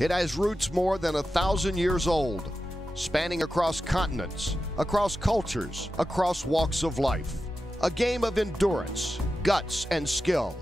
It has roots more than a thousand years old, spanning across continents, across cultures, across walks of life. A game of endurance, guts, and skill.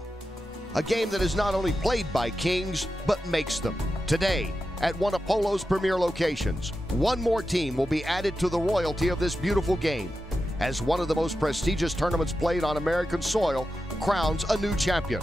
A game that is not only played by kings, but makes them. Today, at one of Polo's premier locations, one more team will be added to the royalty of this beautiful game as one of the most prestigious tournaments played on American soil crowns a new champion.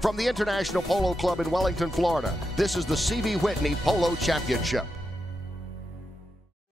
From the International Polo Club in Wellington, Florida, this is the CV Whitney Polo Championship.